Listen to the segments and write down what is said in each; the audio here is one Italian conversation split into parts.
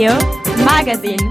Radio Magazine.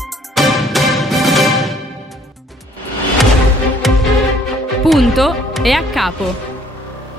Punto e a capo.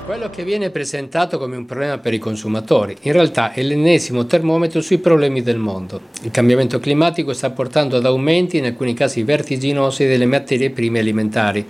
Quello che viene presentato come un problema per i consumatori in realtà è l'ennesimo termometro sui problemi del mondo. Il cambiamento climatico sta portando ad aumenti, in alcuni casi vertiginosi, delle materie prime alimentari.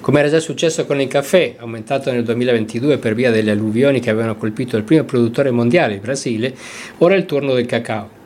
Come era già successo con il caffè, aumentato nel 2022 per via delle alluvioni che avevano colpito il primo produttore mondiale, il Brasile, ora è il turno del cacao.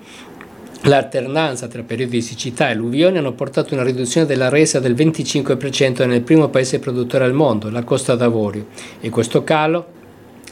L'alternanza tra periodi di siccità e alluvioni hanno portato a una riduzione della resa del 25% nel primo paese produttore al mondo, la Costa d'Avorio, e questo calo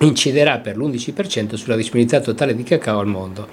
inciderà per l'11% sulla disponibilità totale di cacao al mondo.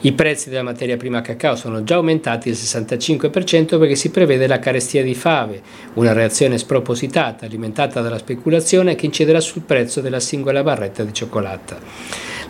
I prezzi della materia prima cacao sono già aumentati del 65% perché si prevede la carestia di fave, una reazione spropositata alimentata dalla speculazione che inciderà sul prezzo della singola barretta di cioccolata.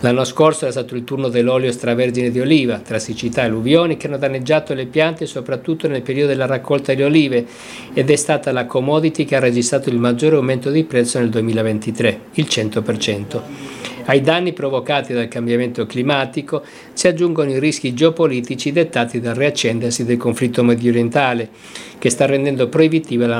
L'anno scorso era stato il turno dell'olio extravergine di oliva, tra siccità e alluvioni che hanno danneggiato le piante soprattutto nel periodo della raccolta di olive ed è stata la commodity che ha registrato il maggiore aumento di prezzo nel 2023, il 100%. Ai danni provocati dal cambiamento climatico si aggiungono i rischi geopolitici dettati dal riaccendersi del conflitto mediorientale, che sta rendendo proibitiva la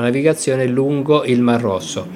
navigazione lungo il Mar Rosso.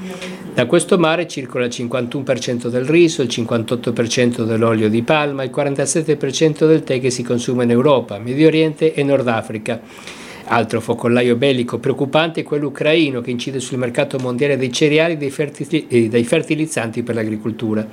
Da questo mare circola il 51% del riso, il 58% dell'olio di palma, il 47% del tè che si consuma in Europa, Medio Oriente e Nord Africa. Altro focollaio bellico preoccupante è quello ucraino che incide sul mercato mondiale dei cereali e dei fertilizzanti per l'agricoltura.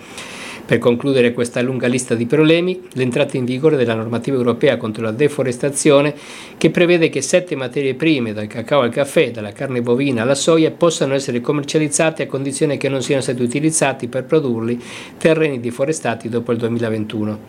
Per concludere questa lunga lista di problemi, l'entrata in vigore della normativa europea contro la deforestazione che prevede che sette materie prime, dal cacao al caffè, dalla carne bovina alla soia, possano essere commercializzate a condizione che non siano stati utilizzati per produrli terreni deforestati dopo il 2021.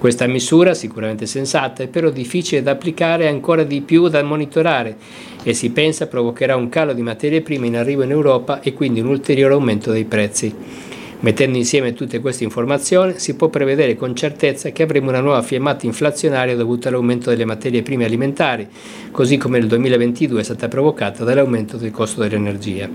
Questa misura, sicuramente sensata, è però difficile da applicare e ancora di più da monitorare e si pensa provocherà un calo di materie prime in arrivo in Europa e quindi un ulteriore aumento dei prezzi. Mettendo insieme tutte queste informazioni si può prevedere con certezza che avremo una nuova fiammata inflazionaria dovuta all'aumento delle materie prime alimentari, così come nel 2022 è stata provocata dall'aumento del costo dell'energia.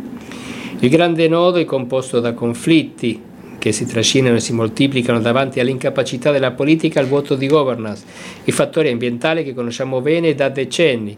Il grande nodo è composto da conflitti, che si trascinano e si moltiplicano davanti all'incapacità della politica al vuoto di governance, i fattori ambientali che conosciamo bene da decenni,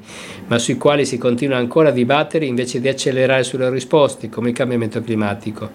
ma sui quali si continua ancora a dibattere invece di accelerare sulle risposte, come il cambiamento climatico.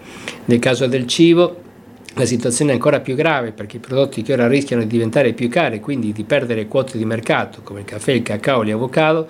Nel caso del cibo, la situazione è ancora più grave perché i prodotti che ora rischiano di diventare più cari quindi di perdere quote di mercato, come il caffè, il cacao e gli avocado,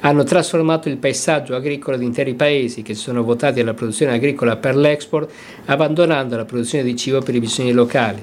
hanno trasformato il paesaggio agricolo di interi paesi che si sono votati alla produzione agricola per l'export, abbandonando la produzione di cibo per i bisogni locali,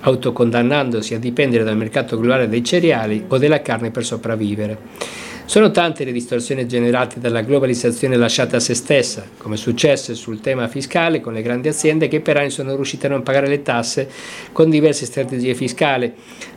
autocondannandosi a dipendere dal mercato globale dei cereali o della carne per sopravvivere. Sono tante le distorsioni generate dalla globalizzazione lasciata a se stessa, come è successo sul tema fiscale con le grandi aziende che per anni sono riuscite a non pagare le tasse con diverse strategie fiscali,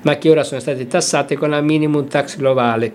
ma che ora sono state tassate con la minimum tax globale.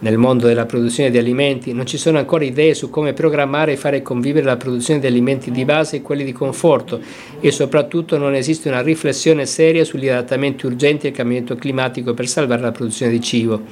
Nel mondo della produzione di alimenti non ci sono ancora idee su come programmare e fare convivere la produzione di alimenti di base e quelli di conforto e soprattutto non esiste una riflessione seria sugli adattamenti urgenti al cambiamento climatico per salvare la produzione di cibo.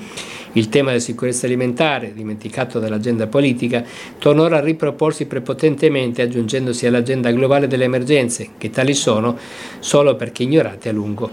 Il tema della sicurezza alimentare, dimenticato dall'agenda politica, torna ora a riproporsi prepotentemente aggiungendosi all'agenda globale delle emergenze, che tali sono solo perché ignorate a lungo.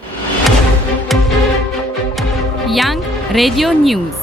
Young Radio News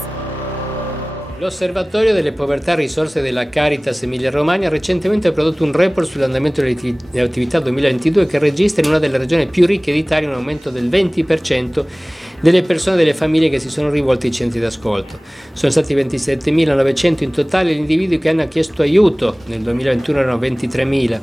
L'Osservatorio delle povertà e risorse della Caritas Emilia-Romagna ha recentemente prodotto un report sull'andamento delle attività 2022 che registra in una delle regioni più ricche d'Italia un aumento del 20% delle persone e delle famiglie che si sono rivolte ai centri d'ascolto. Sono stati 27.900 in totale gli individui che hanno chiesto aiuto, nel 2021 erano 23.000.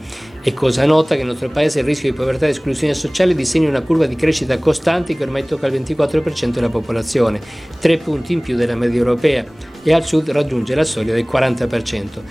È cosa nota che nel nostro paese il rischio di povertà e esclusione sociale disegna una curva di crescita costante che ormai tocca il 24% della popolazione, tre punti in più della media europea, e al sud raggiunge la soglia del 40%.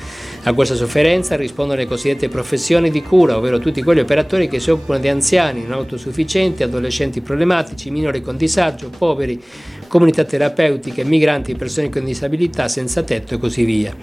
A questa sofferenza rispondono le cosiddette professioni di cura, ovvero tutti quegli operatori che si occupano di anziani non autosufficienti, adolescenti problematici, minori con disagio, poveri, comunità terapeutiche, migranti, persone con disabilità, senza tetto e così via.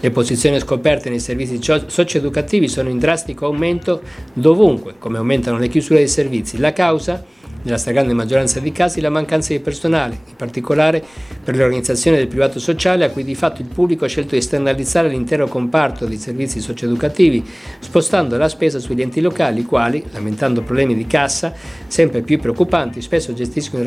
Le posizioni scoperte nei servizi socioeducativi sono in drastico aumento dovunque, come aumentano le chiusure dei servizi. La causa? Nella stragrande maggioranza dei casi, la mancanza di personale, in particolare per le organizzazioni del privato sociale a cui di fatto il pubblico ha scelto di esternalizzare l'intero comparto dei servizi socioeducativi, spostando la spesa sugli enti locali, i quali, lamentando problemi di cassa sempre più preoccupanti, spesso gestiscono i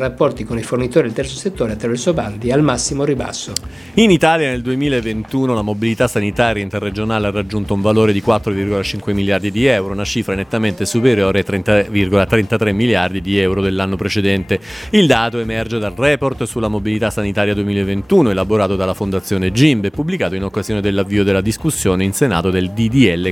rapporti con i fornitori del terzo settore attraverso bandi al massimo ribasso. In Italia nel 2021 la mobilità sanitaria interregionale ha raggiunto un valore di 4,5 miliardi di euro, una cifra nettamente superiore ai 30,33 miliardi di euro dell'anno precedente. Il dato emerge dal report sulla mobilità sanitaria 2021 elaborato dalla Fondazione GIMB e pubblicato in occasione dell'avvio della discussione in Senato del DDL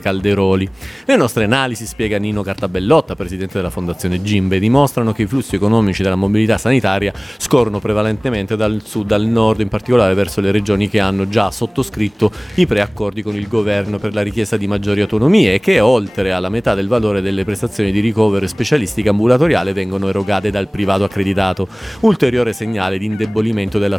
Calderoli. Le nostre analisi, spiega Nino Cartabellotta, presidente della Fondazione GIMB, dimostrano che i flussi economici della mobilità sanitaria scorrono prevalentemente dal sud al nord, in particolare verso le regioni che hanno già sottoscritto i preaccordi con il governo per la richiesta di maggiori autonomie e che oltre alla metà del valore delle prestazioni di ricovero e specialistica ambulatoriale vengono erogate dal privato accreditato, ulteriore segnale di indebolimento della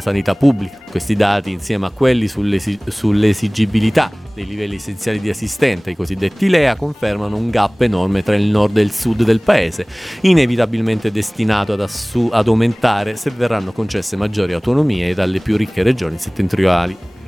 sanità pubblica. Questi dati, insieme a quelli sull'esigibilità dei livelli essenziali di assistente, i cosiddetti LEA, confermano un gap enorme tra il nord e il sud del paese, inevitabilmente destinato ad, assu- ad aumentare se verranno concesse maggiori autonomie dalle più ricche regioni settentrionali.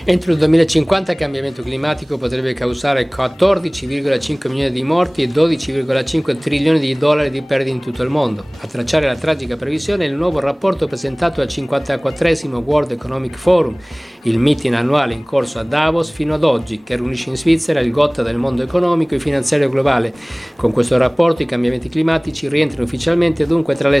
Entro il 2050 il cambiamento climatico potrebbe causare 14,5 milioni di morti e 12,5 trilioni di dollari di perdite in tutto il mondo. A tracciare la tragica previsione è il nuovo rapporto presentato al 54 World Economic Forum, il meeting annuale in corso a Davos fino ad oggi, che riunisce in Svizzera il gotta del mondo economico e finanziario globale. Con questo rapporto i cambiamenti climatici rientrano ufficialmente dunque tra le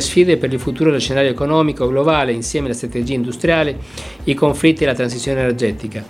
sfide per il futuro del scenario economico globale, insieme alla strategia industriale, i conflitti e la transizione energetica.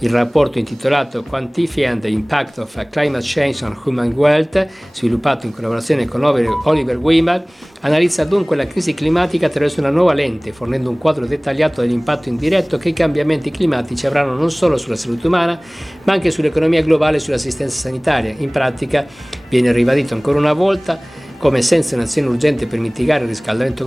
Il rapporto intitolato Quantifying the Impact of Climate Change on Human Wealth, sviluppato in collaborazione con Oliver Weimar, analizza dunque la crisi climatica attraverso una nuova lente, fornendo un quadro dettagliato dell'impatto indiretto che i cambiamenti climatici avranno non solo sulla salute umana, ma anche sull'economia globale e sull'assistenza sanitaria. In pratica viene ribadito ancora una volta come senza un'azione urgente per mitigare il riscaldamento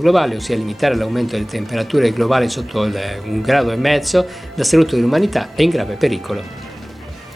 globale, ossia limitare l'aumento delle temperature globali sotto un grado e mezzo, la salute dell'umanità è in grave pericolo.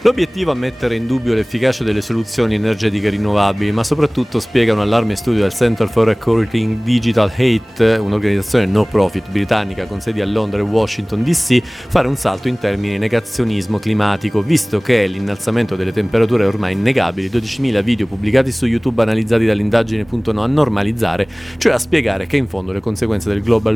L'obiettivo è mettere in dubbio l'efficacia delle soluzioni energetiche rinnovabili, ma soprattutto spiega un allarme studio del Center for Recruiting Digital Hate, un'organizzazione no profit britannica con sedi a Londra e Washington DC, fare un salto in termini di negazionismo climatico, visto che l'innalzamento delle temperature è ormai innegabili. 12.000 video pubblicati su YouTube analizzati dall'indagine puntano a normalizzare, cioè a spiegare che in fondo le conseguenze del global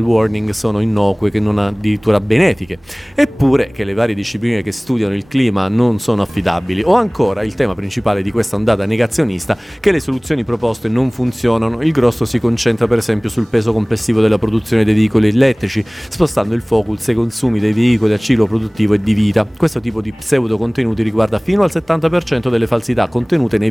warming sono innocue, che non addirittura benefiche, eppure che le varie discipline che studiano il clima non sono sono affidabili, o ancora il tema principale di questa ondata negazionista che le soluzioni proposte non funzionano, il grosso si concentra per esempio sul peso complessivo della produzione dei veicoli elettrici, spostando il focus ai consumi dei veicoli a ciclo produttivo e di vita. Questo tipo di pseudo contenuti riguarda fino al 70% delle falsità contenute nei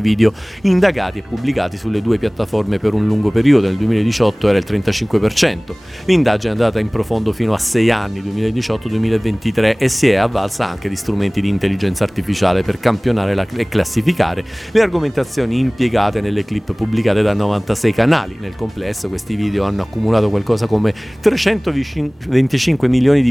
video indagati e pubblicati sulle due piattaforme per un lungo periodo, nel 2018 era il 35%. L'indagine è andata in profondo fino a 6 anni, 2018-2023, e si è avvalsa anche di strumenti di intelligenza artificiale artificiale per campionare la, e classificare le argomentazioni impiegate nelle clip pubblicate da 96 canali. Nel complesso questi video hanno accumulato qualcosa come 325 milioni di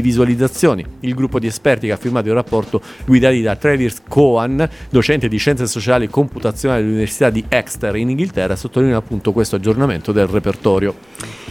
visualizzazioni. Il gruppo di esperti che ha firmato il rapporto guidati da Travis Cohen, docente di scienze sociali e computazionali all'Università di Exeter in Inghilterra, sottolinea appunto questo aggiornamento del repertorio.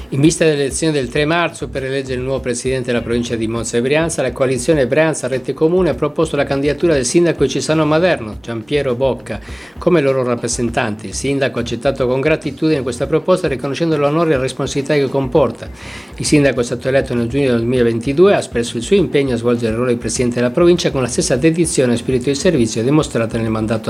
In vista delle elezioni del 3 marzo per eleggere il nuovo presidente della provincia di Monza e Brianza, la coalizione Brianza Rete Comune ha proposto la candidatura del sindaco Cisano Maderno, Giampiero Bocca, come loro rappresentante. Il sindaco ha accettato con gratitudine questa proposta riconoscendo l'onore e la responsabilità che comporta. Il sindaco è stato eletto nel giugno del 2022 e ha espresso il suo impegno a svolgere il ruolo di presidente della provincia con la stessa dedizione e spirito di servizio dimostrata nel mandato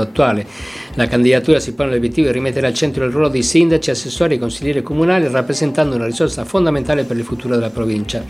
attuale. La candidatura si pone l'obiettivo di rimettere al centro il ruolo dei sindaci, assessori e consiglieri comunali rappresentando una risorsa fondamentale per il futuro della provincia.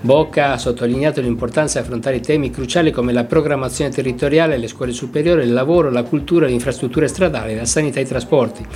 Bocca ha sottolineato l'importanza di affrontare temi cruciali come la programmazione territoriale, le scuole superiori, il lavoro, la cultura, le infrastrutture stradali, la sanità e i trasporti.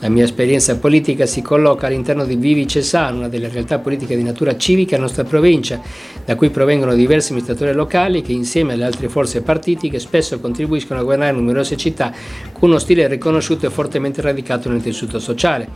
La mia esperienza politica si colloca all'interno di Vivi Cesano, una delle realtà politiche di natura civica della nostra provincia, da cui provengono diversi amministratori locali che insieme alle altre forze partitiche spesso contribuiscono a governare numerose città con uno stile riconosciuto e fortemente radicato nel tessuto sociale.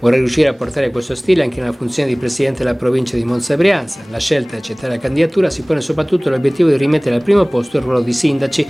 Vorrei riuscire a portare questo stile anche nella funzione di Presidente della provincia di Monza Brianza. La scelta di accettare la candidatura si pone soprattutto l'obiettivo di rimettere al primo posto il ruolo di sindaci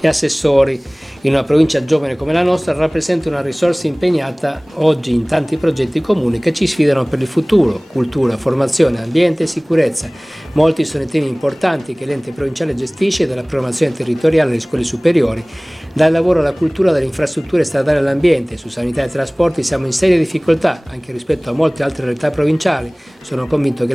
e assessori in una provincia giovane come la nostra rappresenta una risorsa impegnata inquadrata oggi in tanti progetti comuni che ci sfidano per il futuro, cultura, formazione, ambiente e sicurezza. Molti sono i temi importanti che l'ente provinciale gestisce dalla programmazione territoriale delle scuole superiori, dal lavoro alla cultura, dalle infrastrutture stradali all'ambiente, su sanità e trasporti siamo in serie difficoltà anche rispetto a molte altre realtà provinciali. Sono convinto che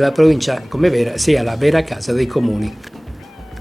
la provincia come vera sia la vera casa dei comuni.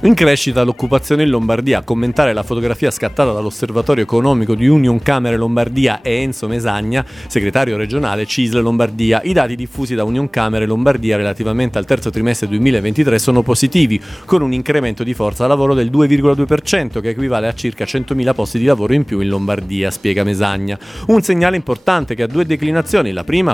In crescita l'occupazione in Lombardia. A commentare la fotografia scattata dall'Osservatorio Economico di Union Camere Lombardia è Enzo Mesagna, segretario regionale CISL Lombardia. I dati diffusi da Union Camere Lombardia relativamente al terzo trimestre 2023 sono positivi, con un incremento di forza lavoro del 2,2%, che equivale a circa 100.000 posti di lavoro in più in Lombardia, spiega Mesagna. Un segnale importante che ha due declinazioni, la prima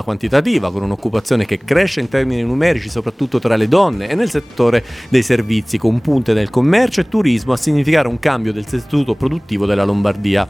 quantitativa, con un'occupazione che cresce in termini numerici soprattutto tra le donne e nel settore dei servizi, con punte del commercio e turismo a significare un cambio del tessuto produttivo della Lombardia.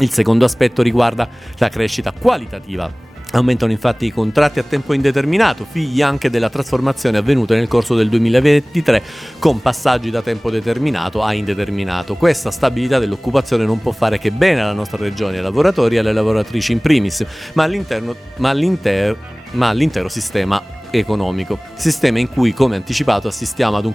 Il secondo aspetto riguarda la crescita qualitativa. Aumentano infatti i contratti a tempo indeterminato, figli anche della trasformazione avvenuta nel corso del 2023 con passaggi da tempo determinato a indeterminato. Questa stabilità dell'occupazione non può fare che bene alla nostra regione, ai lavoratori e alle lavoratrici in primis, ma, all'interno, ma, all'inter, ma all'intero sistema economico, sistema in cui, come anticipato, assistiamo ad un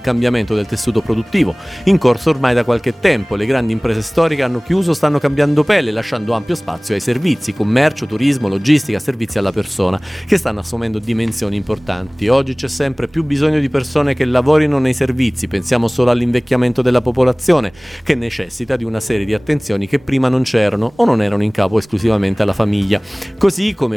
cambiamento del tessuto produttivo, in corso ormai da qualche tempo. Le grandi imprese storiche hanno chiuso, stanno cambiando pelle, lasciando ampio spazio ai servizi, commercio, turismo, logistica, servizi alla persona, che stanno assumendo dimensioni importanti. Oggi c'è sempre più bisogno di persone che lavorino nei servizi, pensiamo solo all'invecchiamento della popolazione, che necessita di una serie di attenzioni che prima non c'erano o non erano in capo esclusivamente alla famiglia. Così come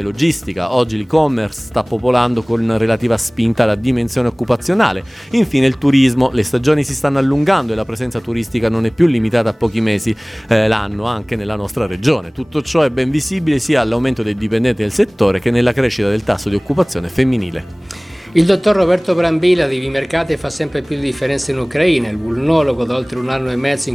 logistica, oggi l'e-commerce sta popolando con relazioni relativa spinta alla dimensione occupazionale. Infine il turismo, le stagioni si stanno allungando e la presenza turistica non è più limitata a pochi mesi eh, l'anno anche nella nostra regione. Tutto ciò è ben visibile sia all'aumento dei dipendenti del settore che nella crescita del tasso di occupazione femminile. Il dottor Roberto Brambilla di Vimercate fa sempre più differenza in Ucraina. Il vulnologo, da oltre un anno e mezzo in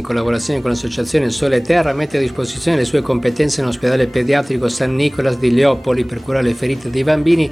collaborazione con l'associazione Sole e Terra, mette a disposizione le sue competenze in ospedale pediatrico San Nicolas di Leopoli per curare le ferite dei bambini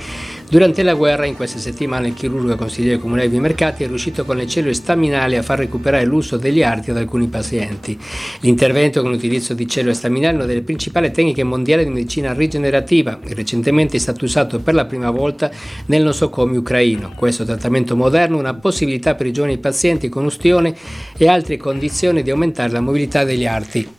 Durante la guerra, in queste settimane, il chirurgo e consigliere comunale di Mercati è riuscito con le cellule staminali a far recuperare l'uso degli arti ad alcuni pazienti. L'intervento con l'utilizzo di cellule staminali è una delle principali tecniche mondiali di medicina rigenerativa e recentemente è stato usato per la prima volta nel nosocomio ucraino. Questo trattamento moderno è una possibilità per i giovani pazienti con ustione e altre condizioni di aumentare la mobilità degli arti.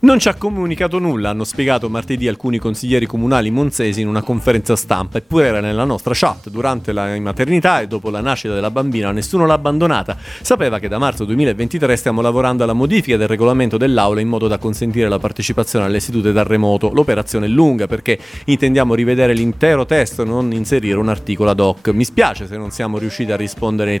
Non ci ha comunicato nulla, hanno spiegato martedì alcuni consiglieri comunali monzesi in una conferenza stampa, eppure era nella nostra chat. Durante la maternità e dopo la nascita della bambina nessuno l'ha abbandonata. Sapeva che da marzo 2023 stiamo lavorando alla modifica del regolamento dell'aula in modo da consentire la partecipazione alle sedute da remoto. L'operazione è lunga perché intendiamo rivedere l'intero testo e non inserire un articolo ad hoc. Mi spiace se non siamo riusciti a rispondere nei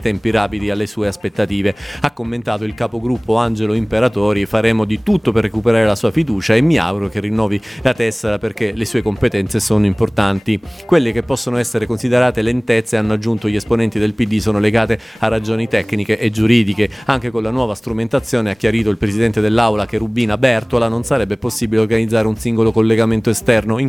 tempi rapidi alle sue aspettative, ha commentato il capogruppo Angelo Imperatori. Faremo di tutto per recuperare la la sua fiducia e mi auguro che rinnovi la tessera perché le sue competenze sono importanti. Quelle che possono essere considerate lentezze, hanno aggiunto gli esponenti del PD, sono legate a ragioni tecniche e giuridiche. Anche con la nuova strumentazione ha chiarito il presidente dell'Aula che Rubina Bertola non sarebbe possibile organizzare un singolo collegamento esterno in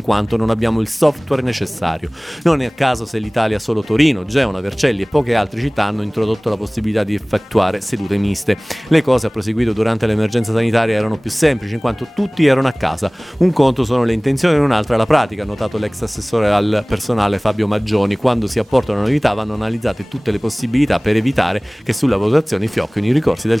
quanto non abbiamo il software necessario. Non è a caso se l'Italia solo Torino, Geona, Vercelli e poche altre città hanno introdotto la possibilità di effettuare sedute miste. Le cose, ha proseguito durante l'emergenza sanitaria, erano più semplici in quanto quanto tutti erano a casa. Un conto sono le intenzioni e un altro è la pratica, ha notato l'ex assessore al personale Fabio Maggioni. Quando si apportano novità vanno analizzate tutte le possibilità per evitare che sulla votazione fiocchino i ricorsi del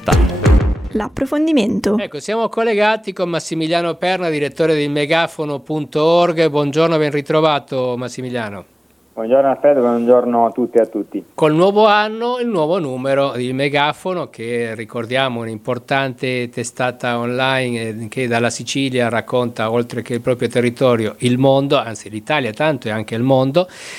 TAP l'approfondimento. Ecco, siamo collegati con Massimiliano Perna, direttore di megafono.org. Buongiorno, ben ritrovato Massimiliano. Buongiorno Alfredo, buongiorno a tutti e a tutti. Col nuovo anno il nuovo numero di Megafono che ricordiamo un'importante testata online eh, che dalla Sicilia racconta oltre che il proprio territorio il mondo, anzi l'Italia tanto e anche il mondo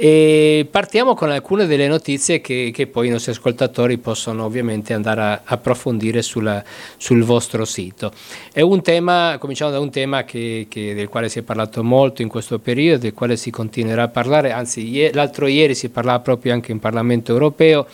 e partiamo con alcune delle notizie che, che, poi i nostri ascoltatori possono ovviamente andare a approfondire sulla, sul vostro sito. È un tema, cominciamo da un tema che, che, del quale si è parlato molto in questo periodo, del quale si continuerà a parlare, anzi l'altro ieri si parlava proprio anche in Parlamento europeo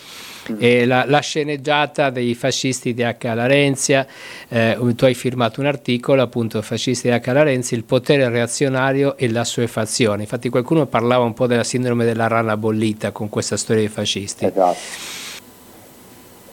eh, la, la, sceneggiata dei fascisti di H. Larenzia, eh, tu hai firmato un articolo appunto fascisti di H. Larenzia, il potere reazionario e la sua fazione. Infatti qualcuno parlava un po' della sindrome della rana bollita con questa storia dei fascisti. Esatto.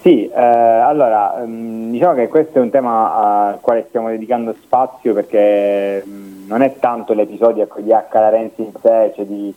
Sì, eh, allora, mm, diciamo che questo è un tema al quale stiamo dedicando spazio perché mm, non è tanto l'episodio ecco, di H. Larenzi in sé, cioè di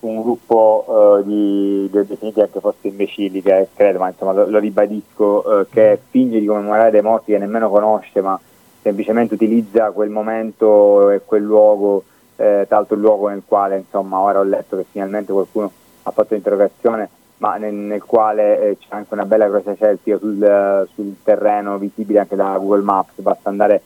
un gruppo uh, di, di definiti anche forse imbecilli, che credo, ma insomma lo, lo ribadisco, uh, che finge di commemorare dei morti che nemmeno conosce, ma semplicemente utilizza quel momento e quel luogo, eh, l'altro il luogo nel quale insomma ora ho letto che finalmente qualcuno ha fatto l'interrogazione, ma nel, nel quale eh, c'è anche una bella croce celtica sul, sul, terreno visibile anche da Google Maps, basta andare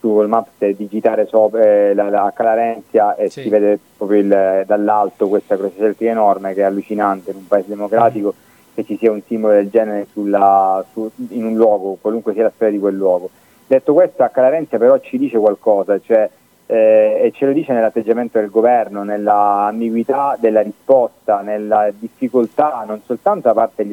su Google Maps digitare sopra eh, la, la Calarenzia e sì. si vede proprio il, dall'alto questa croce celtica enorme che è allucinante in un paese democratico mm. che ci sia un simbolo del genere sulla, su, in un luogo, qualunque sia la storia di quel luogo. Detto questo, a Calarenzia però ci dice qualcosa, cioè, eh, e ce lo dice nell'atteggiamento del governo, nella ambiguità della risposta, nella difficoltà non soltanto da parte degli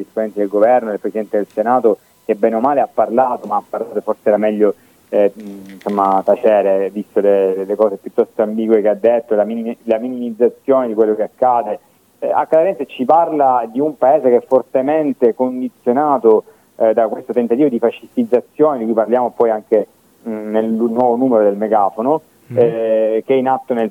esponenti del governo, del Presidente del Senato, che bene o male ha parlato, ma ha parlato forse era meglio eh, insomma, tacere, visto le, le, cose piuttosto ambigue che ha detto, la, minimi, la minimizzazione di quello che accade. Eh, a Calarente ci parla di un paese che è fortemente condizionato eh, da questo tentativo di fascistizzazione, di cui parliamo poi anche mh, nel nuovo numero del megafono, mm. che è in atto nel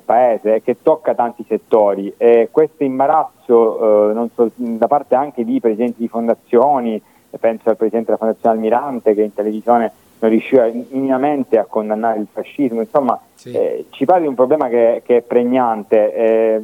paese e che tocca tanti settori. E questo imbarazzo eh, so, da parte anche di presidenti di fondazioni, penso al presidente della Fondazione Almirante che in televisione non riusciva minimamente a condannare il fascismo, insomma sì. eh, ci parla di un problema che, che è pregnante. Eh,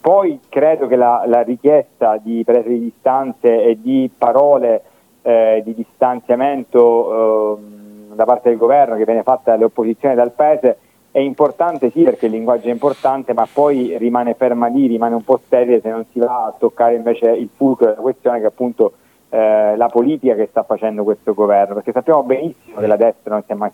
poi credo che la, la, richiesta di presa di distanze e di parole eh, di distanziamento ehm, da parte del governo che viene fatta dalle opposizioni e dal Paese è importante sì perché il linguaggio è importante ma poi rimane ferma lì, rimane un po' sterile se non si va a toccare invece il fulcro della questione che appunto eh, la politica che sta facendo questo governo, perché sappiamo benissimo che la destra non si è mai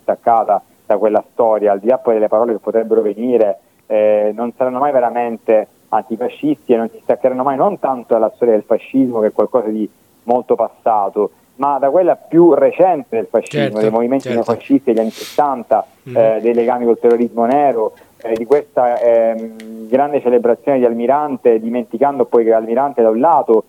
staccata da quella storia, al di là poi delle parole che potrebbero venire, eh, non saranno mai veramente antifascisti e non si staccheranno mai non tanto dalla storia del fascismo che è qualcosa di molto passato, ma da quella più recente del fascismo, certo, dei movimenti certo. neofascisti degli anni 60, mm. eh, dei legami col terrorismo nero, eh, di questa ehm, grande celebrazione di Almirante, dimenticando poi che Almirante da un lato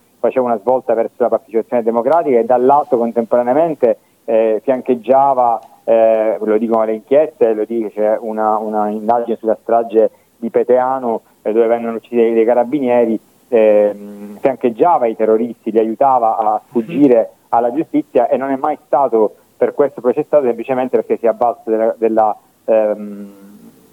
faceva una svolta verso la partecipazione democratica e dall'altro contemporaneamente eh, fiancheggiava, eh, lo dicono le inchieste, lo dice una, una, indagine sulla strage di Peteano eh, dove vennero uccisi dei, carabinieri, ehm, fiancheggiava i terroristi, li aiutava a sfuggire alla giustizia e non è mai stato per questo processato semplicemente perché si è avvalso della, della, ehm,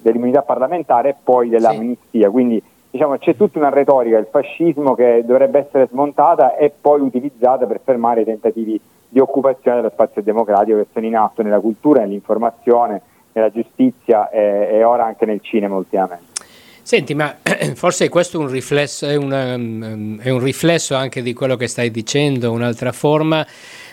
dell'immunità parlamentare e poi dell'amnistia. Sì. Quindi diciamo, c'è tutta una retorica del fascismo che dovrebbe essere smontata e poi utilizzata per fermare i tentativi di occupazione dello spazio democratico che sono in atto nella cultura, nell'informazione, nella giustizia e, e ora anche nel cinema ultimamente. Senti, ma forse questo è un, riflesso, è, una, è un riflesso anche di quello che stai dicendo, un'altra forma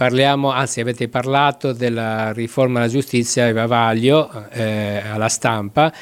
parliamo, anzi avete parlato della riforma della giustizia e Vavaglio eh, alla stampa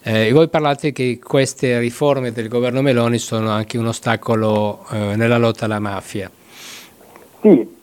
eh, e voi parlate che queste riforme del governo Meloni sono anche un ostacolo eh, nella lotta alla mafia. Sì,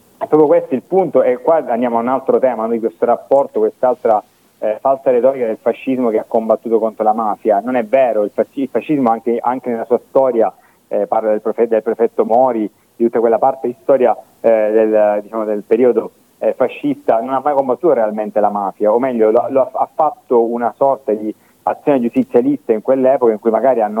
è proprio questo il punto e qua andiamo a un altro tema di questo rapporto, quest'altra eh, falsa retorica del fascismo che ha combattuto contro la mafia. Non è vero, il, fascismo anche, anche nella sua storia, eh, parla del, prefetto, del prefetto Mori, di tutta quella parte di storia eh, del, diciamo, del, periodo eh, fascista, non ha mai combattuto realmente la mafia, o meglio, lo, lo, ha fatto una sorta di azione giustizialista in quell'epoca in cui magari hanno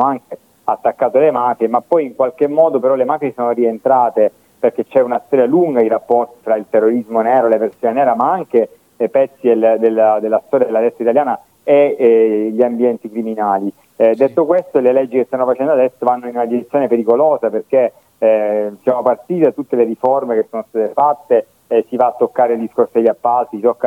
anche attaccato le mafie, ma poi in qualche modo però le mafie sono rientrate perché c'è una storia lunga di rapporti tra il terrorismo nero, le versioni nera, ma anche pezzi del, della, della, storia della destra italiana e eh, gli ambienti criminali. Eh, detto questo, le leggi che stanno facendo adesso vanno in una direzione pericolosa perché eh, siamo partiti da tutte le riforme che sono state fatte, eh, si va a toccare il discorso degli appalti, si tocca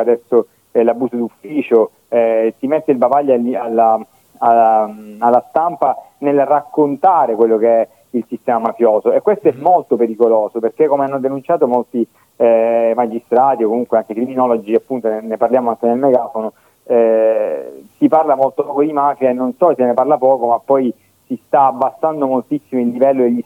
adesso eh, l'abuso d'ufficio, eh, si mette il bavaglio alla, alla, alla, stampa nel raccontare quello che è il sistema mafioso e questo è mm-hmm. molto pericoloso perché come hanno denunciato molti eh, magistrati o comunque anche criminologi, appunto ne, ne parliamo anche nel megafono, eh, si parla molto poco di mafia e non so se ne parla poco ma poi si sta abbassando moltissimo il livello degli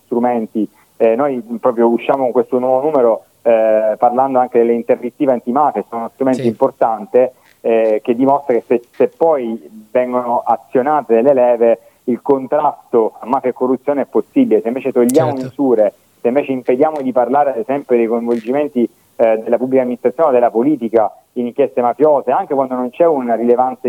strumenti. Eh, noi proprio usciamo con questo nuovo numero eh, parlando anche delle interdittive antimafia, sono uno strumento sì. importante eh, che dimostra che se, se, poi vengono azionate delle leve il contrasto a mafia e corruzione è possibile, se invece togliamo certo. misure, se invece impediamo di parlare ad esempio dei coinvolgimenti eh, della pubblica amministrazione della politica in inchieste mafiose, anche quando non c'è una rilevanza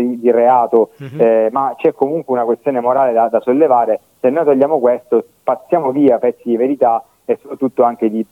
di, di reato, uh-huh. eh, ma c'è comunque una questione morale da, da, sollevare, se noi togliamo questo passiamo via pezzi di verità e soprattutto anche di,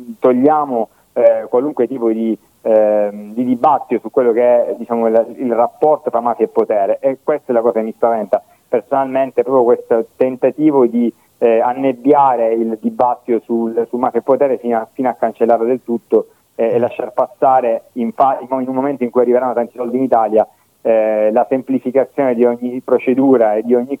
togliamo eh, qualunque tipo di, eh, di, dibattito su quello che è diciamo, il, il, rapporto tra mafia e potere. E questa è la cosa che mi spaventa. Personalmente, proprio questo tentativo di eh, annebbiare il dibattito sul, su mafia e potere fino a, fino a cancellarlo del tutto e lasciar passare in, fa- in, un momento in cui arriveranno tanti soldi in Italia eh, la semplificazione di ogni procedura e di ogni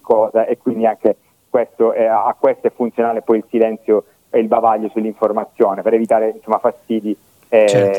cosa e quindi anche questo è, a questo è funzionale poi il silenzio e il bavaglio sull'informazione per evitare insomma, fastidi eh, certo.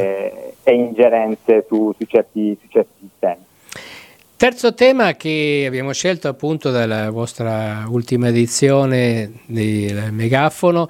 e ingerenze su, su, certi, su certi sistemi. Terzo tema che abbiamo scelto appunto dalla vostra ultima edizione del Megafono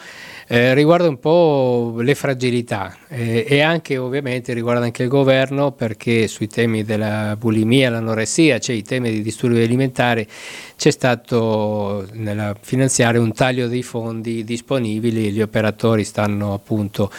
eh, riguarda un po' le fragilità eh, e anche ovviamente riguarda anche il governo perché sui temi della bulimia, l'anoressia, cioè i temi di disturbi alimentari, c'è stato nella finanziaria un taglio dei fondi disponibili, gli operatori stanno appunto,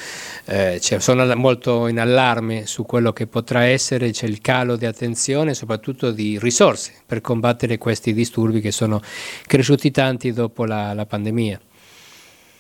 eh, cioè sono molto in allarme su quello che potrà essere, c'è il calo di attenzione e soprattutto di risorse per combattere questi disturbi che sono cresciuti tanti dopo la, la pandemia.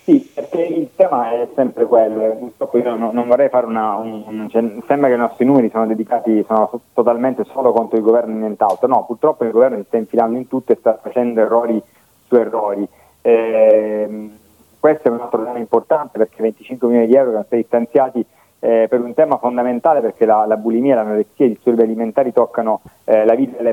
Sì, perché il tema è sempre quello, purtroppo io non, non vorrei fare una... Un, cioè, sembra che i nostri numeri sono dedicati, sono totalmente solo contro il governo e nient'altro, no, purtroppo il governo si sta infilando in tutto e sta facendo errori su errori. Eh, questo è un altro tema importante perché 25 milioni di euro che sono stati stanziati eh, per un tema fondamentale perché la, la bulimia, l'anoressia i disturbi alimentari toccano eh, la vita delle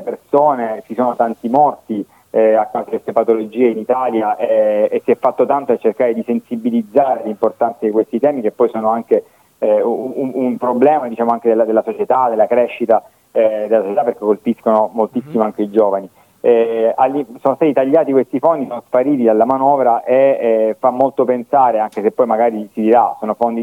persone, ci sono tanti morti, eh, a queste patologie in Italia eh, e si è fatto tanto a cercare di sensibilizzare l'importanza di questi temi che poi sono anche eh, un, un, problema diciamo, anche della, della, società, della crescita eh, della società perché colpiscono moltissimo mm-hmm. anche i giovani. Eh, sono stati tagliati questi fondi, sono spariti dalla manovra e eh, fa molto pensare, anche se poi magari si dirà sono fondi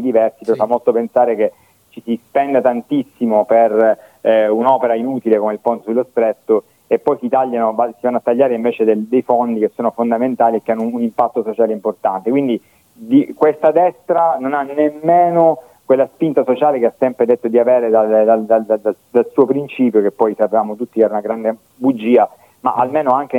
diversi, però fa molto pensare che ci si spenda tantissimo per un'opera inutile come il ponte sullo stretto e poi si, tagliano, si vanno a tagliare invece del, dei fondi che sono fondamentali e che hanno un, un impatto sociale importante. Quindi di, questa destra non ha nemmeno quella spinta sociale che ha sempre detto di avere dal, dal, dal, dal suo principio, che poi sapevamo tutti era una grande bugia, ma almeno anche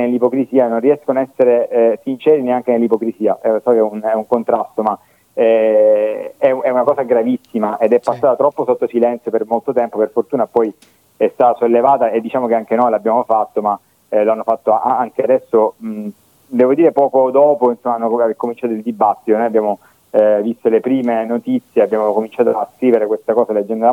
nell'ipocrisia, non riescono a essere eh, sinceri neanche nell'ipocrisia, eh, so che è un, è un contrasto, ma eh, è, è, una cosa gravissima ed è passata sì. troppo sotto silenzio per molto tempo, per fortuna poi è stata sollevata e diciamo che anche noi l'abbiamo fatto, ma eh, l'hanno fatto anche adesso, mh, devo dire poco dopo insomma, hanno cominciato il dibattito, noi abbiamo eh, visto le prime notizie, abbiamo cominciato a scrivere questa cosa leggendo la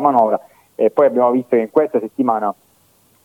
manovra e poi abbiamo visto che in questa settimana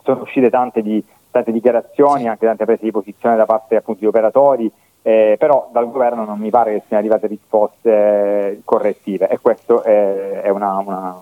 sono uscite tante, di, tante dichiarazioni, anche tante prese di posizione da parte appunto di operatori, eh, però dal governo non mi pare che siano arrivate risposte correttive e questo è, è una, una,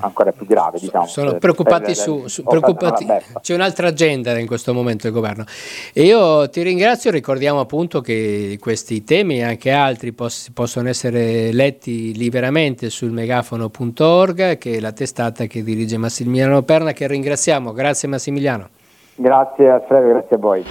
ancora più grave. Diciamo, Sono preoccupati su, su preoccupati. c'è un'altra agenda in questo momento del governo. E io ti ringrazio, ricordiamo appunto che questi temi e anche altri poss- possono essere letti liberamente sul megafono.org, che è la testata che dirige Massimiliano Perna, che ringraziamo. Grazie Massimiliano. Grazie Alfredo, grazie a voi.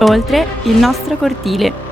Oltre il nostro cortile.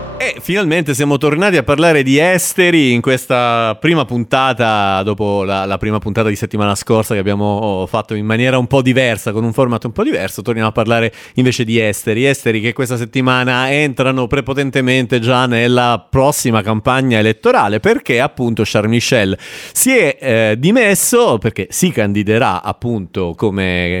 E finalmente siamo tornati a parlare di esteri in questa prima puntata, dopo la, la, prima puntata di settimana scorsa che abbiamo fatto in maniera un po' diversa, con un format un po' diverso, torniamo a parlare invece di esteri. Esteri che questa settimana entrano prepotentemente già nella prossima campagna elettorale perché appunto Charles Michel si è eh, dimesso perché si candiderà appunto come,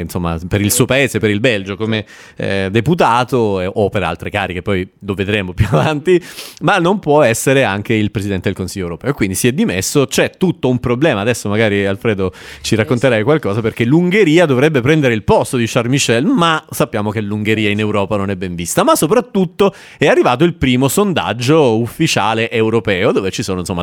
insomma, per il suo paese, per il Belgio, come eh, deputato eh, o per altre cariche, poi lo vedremo più avanti avanti, ma non può essere anche il Presidente del Consiglio europeo. Quindi si è dimesso, c'è tutto un problema, adesso magari Alfredo ci racconterai qualcosa, perché l'Ungheria dovrebbe prendere il posto di Charles Michel, ma sappiamo che l'Ungheria in Europa non è ben vista, ma soprattutto è arrivato il primo sondaggio ufficiale europeo, dove ci sono insomma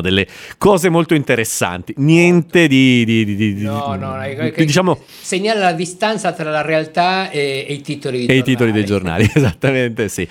delle cose molto interessanti, niente di... di, di, di no, no, di, diciamo... Segnala la distanza tra la realtà e, e i titoli e giornali. i titoli dei giornali, esattamente sì.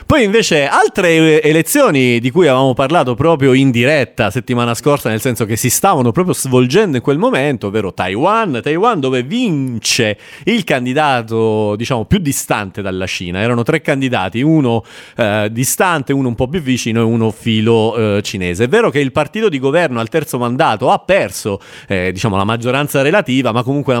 Poi invece altre elezioni di cui avevamo parlato proprio in diretta settimana scorsa, nel senso che si stavano proprio svolgendo in quel momento, ovvero Taiwan, Taiwan dove vince il candidato, diciamo, più distante dalla Cina. Erano tre candidati, uno eh, distante, uno un po' più vicino e uno filo eh, cinese. È vero che il partito di governo al terzo mandato ha perso, eh, diciamo, la maggioranza relativa, ma comunque la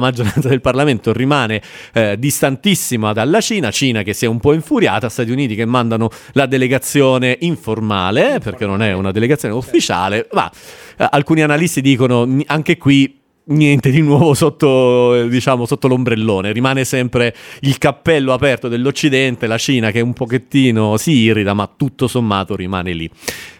maggioranza del Parlamento rimane eh, distantissima dalla Cina, Cina che si è un po' infuriata, Stati Uniti che mandano la delegazione informale, perché non è una delegazione ufficiale, ma eh, alcuni analisti dicono anche qui niente di nuovo sotto, diciamo, sotto l'ombrellone, rimane sempre il cappello aperto dell'Occidente, la Cina che un pochettino si irrita, ma tutto sommato rimane lì.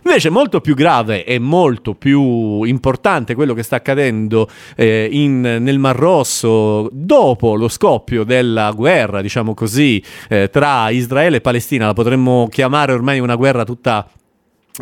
Invece molto più grave e molto più importante quello che sta accadendo eh, in, nel Mar Rosso dopo lo scoppio della guerra, diciamo così, eh, tra Israele e Palestina, la potremmo chiamare ormai una guerra tutta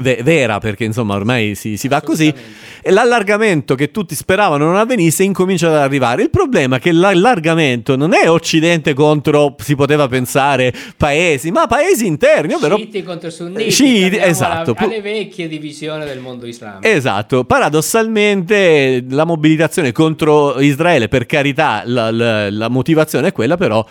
vera perché insomma ormai si, si va così. E l'allargamento che tutti speravano non avvenisse incomincia ad arrivare. Il problema è che l'allargamento non è occidente contro si poteva pensare paesi ma paesi interni ovvero sciiti contro sunniti sciiti, esatto. alla, alle vecchie divisioni del mondo islamico. Esatto. Paradossalmente la mobilitazione contro Israele per carità la, la, la motivazione è quella però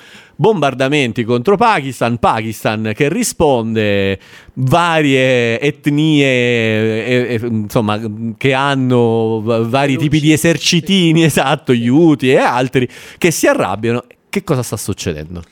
bombardamenti contro Pakistan, Pakistan che risponde, varie etnie e, e, insomma che hanno vari tipi di esercitini, esatto, gli Houthi e altri che si arrabbiano. Che cosa sta succedendo?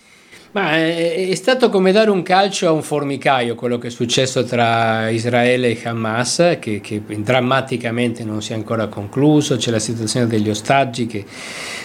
Ma è, è, stato come dare un calcio a un formicaio quello che è successo tra Israele e Hamas, che, che, drammaticamente non si è ancora concluso. C'è la situazione degli ostaggi che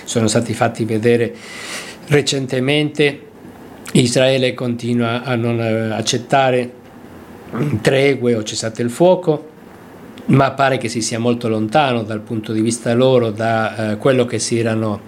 sono stati fatti vedere Recentemente Israele continua a non eh, accettare tregue o cessate il fuoco, ma pare che si sia molto lontano dal punto di vista loro da eh, quello che si erano,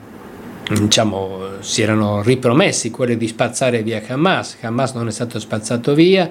diciamo, si erano ripromessi, quello di spazzare via Hamas. Hamas non è stato spazzato via,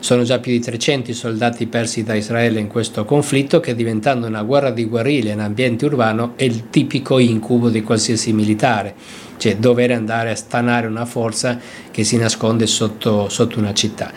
sono già più di 300 soldati persi da Israele in questo conflitto che diventando una guerra di guerriglia in ambiente urbano è il tipico incubo di qualsiasi militare cioè dover andare a stanare una forza che si nasconde sotto, sotto una città.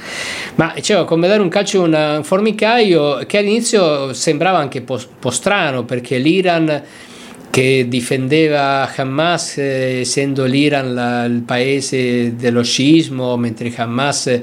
Ma dicevo, come dare un calcio a un formicaio che all'inizio sembrava anche un po' strano perché l'Iran che difendeva Hamas essendo l'Iran la, il paese dello sciismo mentre Hamas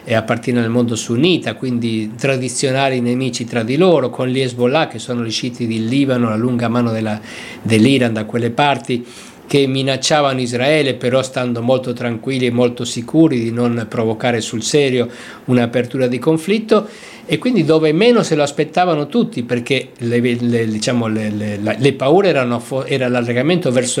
appartiene al mondo sunnita quindi tradizionali nemici tra di loro con gli Hezbollah che sono gli sciiti del Libano la lunga mano della, dell'Iran da quelle parti che minacciavano Israele, però stando molto tranquilli e molto sicuri di non provocare sul serio un'apertura di conflitto. E quindi dove meno se lo aspettavano tutti perché le, le, diciamo, le, le paure erano era l'allargamento verso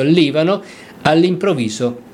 il Libano, all'improvviso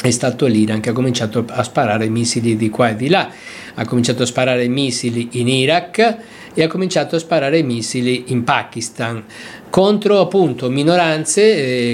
è stato l'Iran che ha cominciato a sparare missili di qua e di là, ha cominciato a sparare missili in Iraq e ha cominciato a sparare missili in Pakistan. Contro appunto minoranze,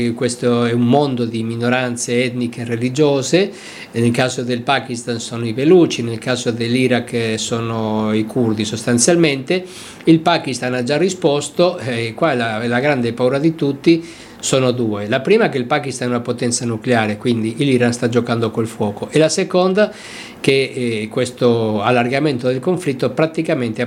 eh, questo è un mondo di minoranze etniche e religiose, nel caso del Pakistan sono i Veluci, nel caso dell'Iraq sono i curdi sostanzialmente, il Pakistan ha già risposto, eh, qua è la, la grande paura di tutti, sono due. La prima è che il Pakistan è una potenza nucleare, quindi l'Iran sta giocando col fuoco, e la seconda che eh, questo allargamento del conflitto praticamente ha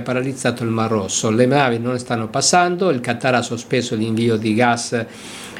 paralizzato il Mar Rosso. Le navi non stanno passando, il Qatar ha sospeso l'invio di gas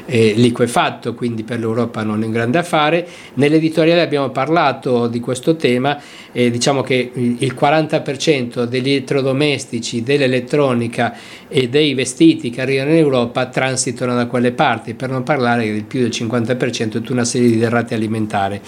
eh, liquefatto, quindi per l'Europa non è un grande affare. Nell'editoriale abbiamo parlato di questo tema e diciamo che il 40% degli elettrodomestici, dell'elettronica e dei vestiti che arrivano in Europa transitano da quelle parti, per non parlare del più del 50% di una serie di derrate alimentari.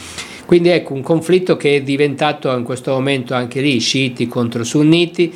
Quindi ecco un conflitto che è diventato in questo momento anche lì sciiti contro sunniti,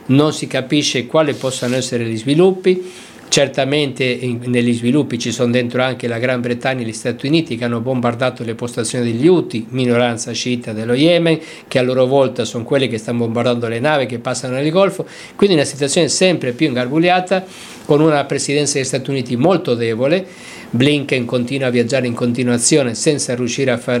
non si capisce quali possano essere gli sviluppi. Certamente in, negli sviluppi ci sono dentro anche la Gran Bretagna e gli Stati Uniti che hanno bombardato le postazioni degli Houthi, minoranza sciita dello Yemen, che a loro volta sono quelli che stanno bombardando le navi che passano nel Golfo, quindi una situazione sempre più ingarbugliata con una presidenza degli Stati Uniti molto debole Blinken continua a viaggiare in continuazione senza riuscire a far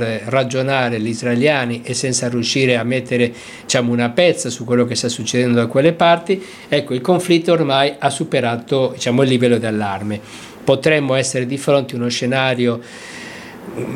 ragionare gli israeliani e senza riuscire a mettere diciamo, una pezza su quello che sta succedendo da quelle parti, ecco il conflitto ormai ha superato diciamo, il livello d'allarme. Potremmo essere di fronte a uno scenario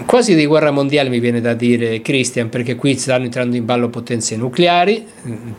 quasi di guerra mondiale mi viene da dire Christian perché qui stanno entrando in ballo potenze nucleari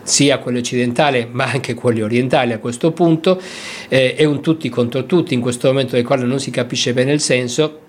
sia quelle occidentali ma anche quelle orientali a questo punto eh, è un tutti contro tutti in questo momento del quale non si capisce bene il senso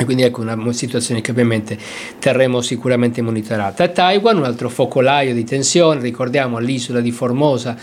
e quindi ecco una situazione che ovviamente terremo sicuramente monitorata. Taiwan, un altro focolaio di tensione, ricordiamo l'isola di Formosa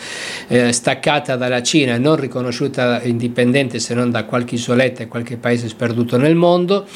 eh, staccata dalla Cina e non riconosciuta indipendente se non da qualche isoletta e qualche paese sperduto nel mondo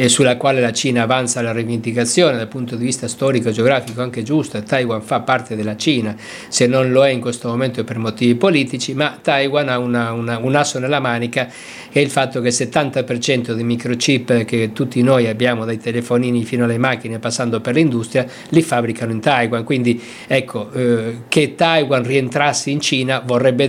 e sulla quale la Cina avanza la rivendicazione dal punto di vista storico e geografico anche giusto. Taiwan fa parte della Cina, se non lo è in questo momento per motivi politici, ma Taiwan ha una, una, un asso nella manica che è il fatto che il 70% dei microchip che tutti noi abbiamo dai telefonini fino alle macchine passando per l'industria, li fabbricano in Taiwan. Quindi ecco, eh, che Taiwan rientrasse in Cina vorrebbe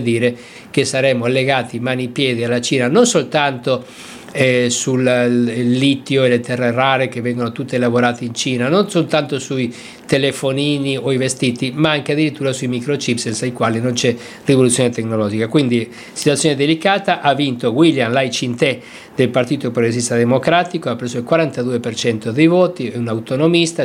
dire che saremmo legati mani e piedi alla Cina non soltanto eh, sul litio e le terre rare che vengono tutte lavorate in Cina, non soltanto sui telefonini o i vestiti, ma anche addirittura sui microchip senza i quali non c'è rivoluzione tecnologica. Quindi situazione delicata, ha vinto William Lai Chinte del Partito Progressista Democratico, ha preso il 42% dei voti, è un autonomista,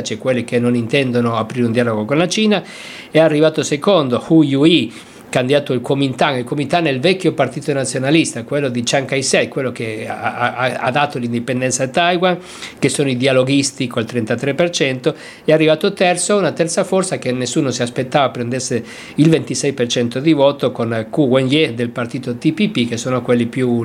c'è quelli che non intendono aprire un dialogo con la Cina, è arrivato secondo Hu Yui candidato il Kuomintang. Il Kuomintang è il vecchio partito nazionalista, quello di Chiang Kai-shek, quello che ha, ha, ha, dato l'indipendenza a Taiwan, che sono i dialoghisti col 33%, è arrivato terzo, una terza forza che nessuno si aspettava prendesse il 26% di voto con Ku Wenye del partito TPP, che sono quelli più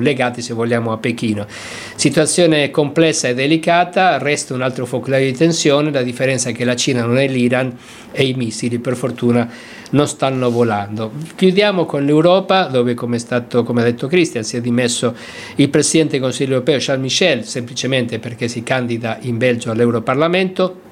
legati, se vogliamo, a Pechino. Situazione complessa e delicata, resta un altro focolaio di tensione, la differenza è che la Cina non è l'Iran e i missili, per fortuna, non stanno volando. Chiudiamo con l'Europa, dove come, stato, come ha detto Christian si è dimesso il Presidente del Consiglio europeo Charles Michel, semplicemente perché si candida in Belgio all'Europarlamento.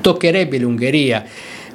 Toccherebbe l'Ungheria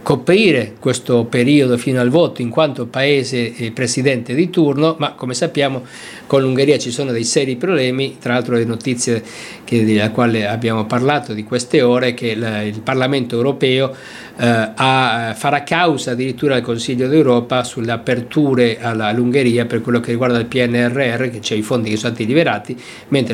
coprire questo periodo fino al voto in quanto paese e presidente di turno, ma come sappiamo con l'Ungheria ci sono dei seri problemi, tra l'altro le notizie che, della quale abbiamo parlato di queste ore, che il, il Parlamento europeo eh, a, farà causa addirittura al Consiglio d'Europa sulle aperture alla, all'Ungheria per quello che riguarda il PNRR, che c'è i fondi che sono stati liberati, mentre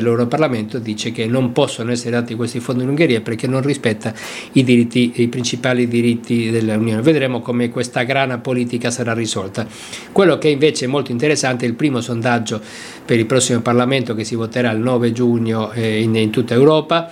l'Europarlamento dice che non possono essere dati questi fondi in Ungheria perché non rispetta i, diritti, i principali diritti dell'Unione. Vedremo come questa grana politica sarà risolta. Quello che invece è molto interessante è il primo sondaggio per il prossimo Parlamento che si voterà il 9 giugno eh, in, in tutta Europa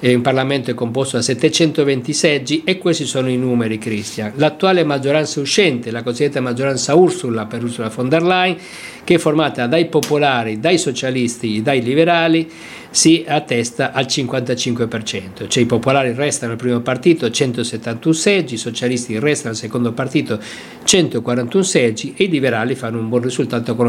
un Parlamento è composto da 720 seggi e questi sono i numeri, Cristian. L'attuale maggioranza uscente, la cosiddetta maggioranza Ursula per Ursula von der Leyen, che è formata dai popolari, dai socialisti, dai liberali, si attesta al 55%. Cioè i popolari restano al primo partito 171 seggi, i socialisti restano al secondo partito 141 seggi e i liberali fanno un buon risultato con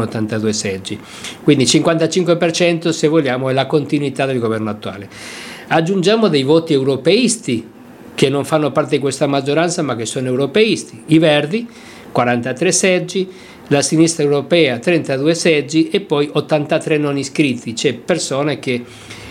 82 seggi. Quindi 55% se vogliamo è la continuità del governo attuale. Aggiungiamo dei voti europeisti che non fanno parte di questa maggioranza ma che sono europeisti. I Verdi 43 seggi, la sinistra europea 32 seggi e poi 83 non iscritti, cioè persone che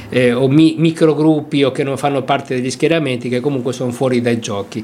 eh, o mi, microgruppi o che non fanno parte degli schieramenti che comunque sono fuori dai giochi.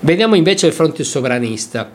Vediamo invece il fronte sovranista.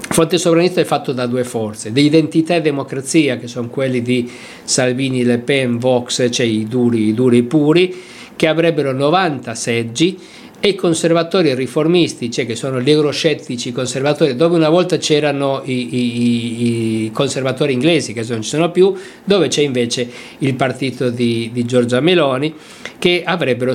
Il fronte sovranista è fatto da due forze, di identità e democrazia, che sono quelli di Salvini, Le Pen, Vox, cioè i duri, i duri puri, che avrebbero 90 seggi e i conservatori e riformisti, cioè che sono gli euroscettici conservatori, dove una volta c'erano i, i, i, conservatori inglesi, che non ci sono più, dove c'è invece il partito di, di Giorgia Meloni, che avrebbero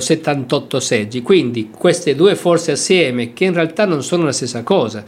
78 seggi. Quindi queste due forze assieme, che in realtà non sono la stessa cosa,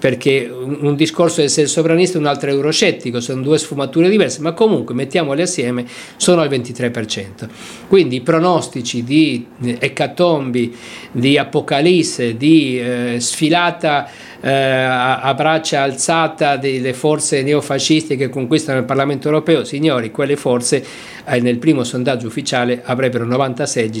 perché un, discorso è essere sovranista e un altro euroscettico, sono due sfumature diverse, ma comunque mettiamole assieme sono al 23%. Quindi i pronostici di ecatombi, di apocalisse, di eh, sfilata eh, a braccia alzata delle forze neofasciste che conquistano il Parlamento europeo, signori, quelle forze eh, nel primo sondaggio ufficiale avrebbero 90 seggi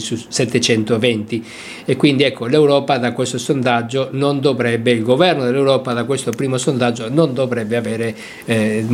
su 720 e quindi ecco l'Europa da questo sondaggio non dovrebbe, il governo dell'Europa da questo primo sondaggio non dovrebbe avere eh,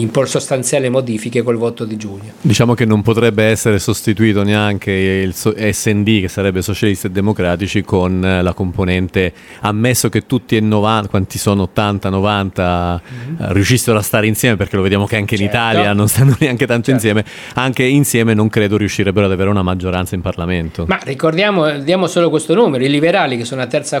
sostanziali modifiche col voto di giugno. Diciamo che non potrebbe essere sostituito neanche il SD che sarebbe socialisti e democratici con la componente ammesso che tu tutti e 90, quanti sono 80, 90, mm-hmm. riuscissero a stare insieme, perché lo vediamo che anche certo. in Italia non stanno neanche tanto certo. insieme, anche insieme non credo riuscirebbero ad avere una maggioranza in Parlamento. Ma ricordiamo, diamo solo questo numero, i liberali che sono la terza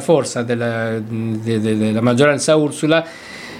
forza della, de, de, della maggioranza Ursula,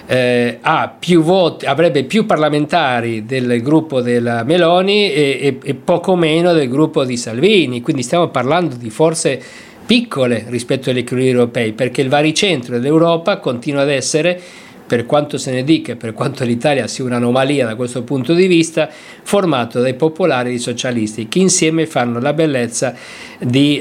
eh, più voti, avrebbe più parlamentari del gruppo della Meloni e, e, e, poco meno del gruppo di Salvini, quindi stiamo parlando di forze piccole rispetto agli equilibri europei, perché il varicentro dell'Europa continua ad essere per quanto se ne dica per quanto l'Italia sia un'anomalia da questo punto di vista, formato dai popolari e dai socialisti, che insieme fanno la bellezza di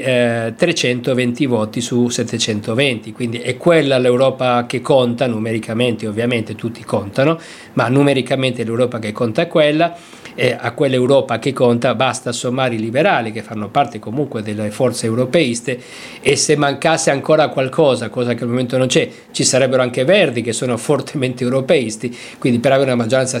eh, 320 voti su 720. Quindi è quella l'Europa che conta, numericamente ovviamente tutti contano, ma numericamente l'Europa che conta è quella eh, a quell'Europa che conta basta sommare i liberali che fanno parte comunque delle forze europeiste e se mancasse ancora qualcosa, cosa che al momento non c'è, ci sarebbero anche Verdi che sono fortemente europeisti, quindi per avere una maggioranza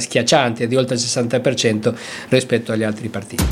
schiacciante di oltre il 60% rispetto agli altri partiti.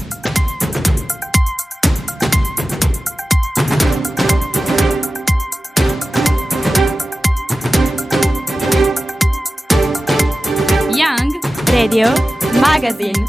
Radio Magazine.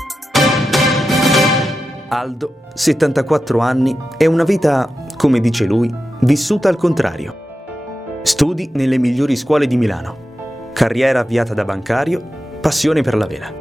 Aldo, 74 anni, è una vita, come dice lui, vissuta al contrario. Studi nelle migliori scuole di Milano. Carriera avviata da bancario, passione per la vela.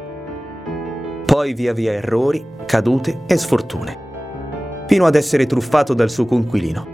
Poi via via errori, cadute e sfortune. Fino ad essere truffato dal suo conquilino.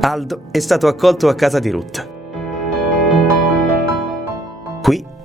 Aldo è stato accolto a casa di Ruth.